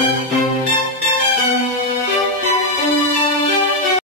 Música